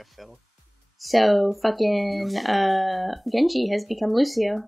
a fill. So fucking uh Genji has become Lucio.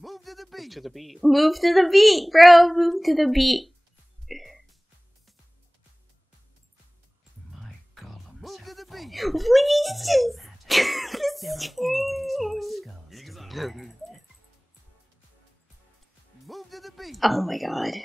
Move to the beat. Move To the beat. Move to the beat, bro. Move to the beat. My golems Move to the beat. What is this? Move to the beat. oh my god.